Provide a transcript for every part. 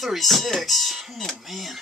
136. Oh, man.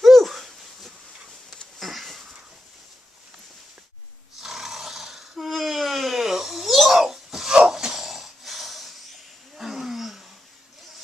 Whew. Whoa!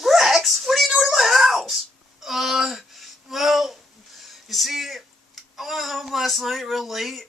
Rex, what are you doing in my house? Uh, well, you see, I went home last night real late,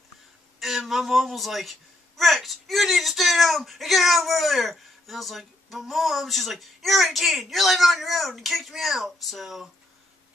and my mom was like, Rex, you need to stay home and get home earlier. And I was like, but mom, she's like, you're 18, you're living on your own, and kicked me out. So,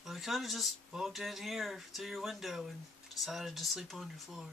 I kind of just walked in here through your window and decided to sleep on your floor.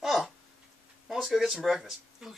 Oh, well, let's go get some breakfast. Okay.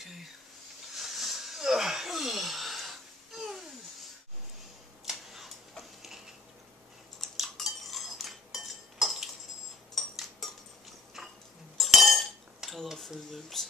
I love Froot Loops.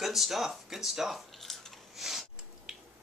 Good stuff. Good stuff.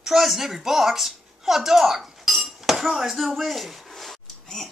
Prize in every box. Hot dog. Prize, no way. Man,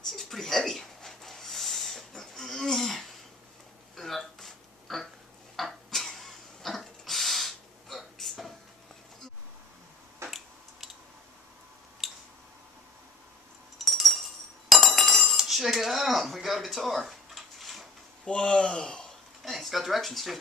this thing's pretty heavy. Check it out. We got a guitar. Whoa. Hey, it's got directions too.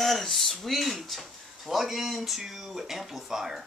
That is sweet. Plug into amplifier.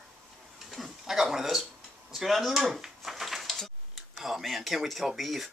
Hmm, I got one of those. Let's go down to the room. Oh man, can't wait to call Beeve.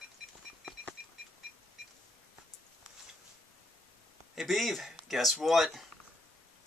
Hey Beeve, guess what?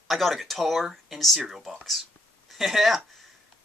I got a guitar and a cereal box. yeah.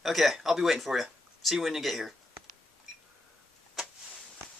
Okay, I'll be waiting for you. See you when you get here.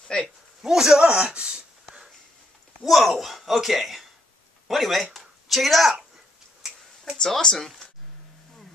Hey. Whoa. Okay. Well, anyway, check it out. That's awesome. Hmm.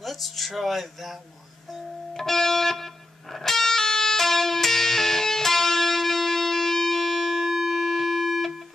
Let's try that one.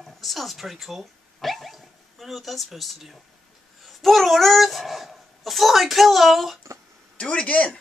That sounds pretty cool. I wonder what that's supposed to do. What on earth? A flying pillow? Do it again.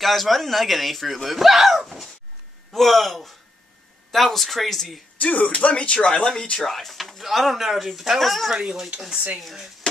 Guys, why didn't I get any Froot Loops? Whoa. That was crazy. Dude, let me try, let me try. I don't know, dude, but that was pretty, like, insane.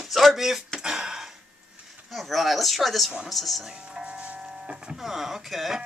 Sorry, Beef. Alright, let's try this one. What's this thing? Oh, okay.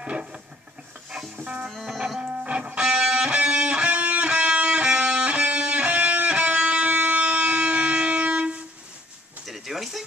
Mm. Did it do anything?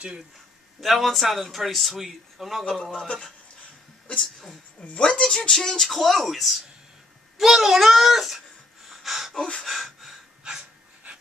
Dude, that one sounded pretty sweet. I'm not gonna lie. It's, when did you change clothes? What on earth?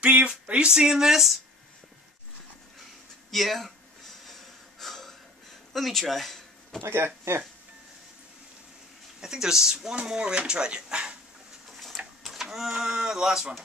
Beef, are you seeing this? Yeah. Let me try. Okay, here. I think there's one more we haven't tried yet. Uh, the last one.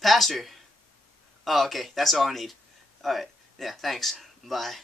Pastor. Oh, okay. That's all I need. Alright. Yeah, thanks. Bye.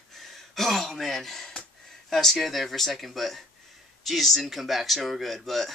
Oh, man. I was scared there for a second, but Jesus didn't come back, so we're good. But,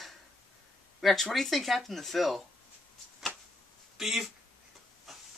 Rex, what do you think happened to Phil? Beef?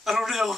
I don't know.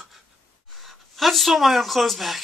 I just want my own clothes back.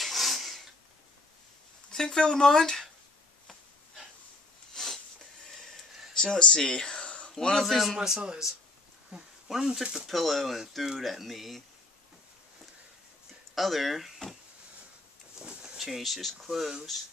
You Think Phil would mind? So, let's see. One of them... my size. One of them took the pillow and threw it at me. The other changed his clothes.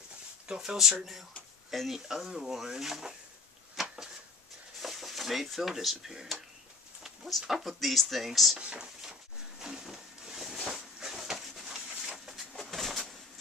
Got Phil's shirt now. And the other one made Phil disappear. What's up with these things?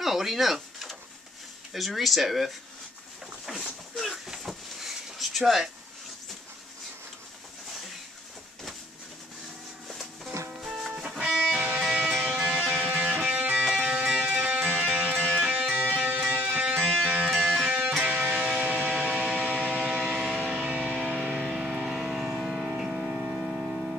Oh, what do you know? There's a reset riff. Let's try it.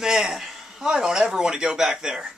Man, I don't ever want to go back there.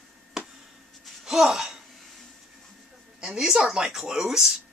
and these aren't my clothes.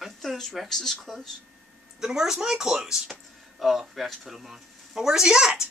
Aren't those Rex's clothes? Then where's my clothes? Oh, Rex put them on. Well, where's he at?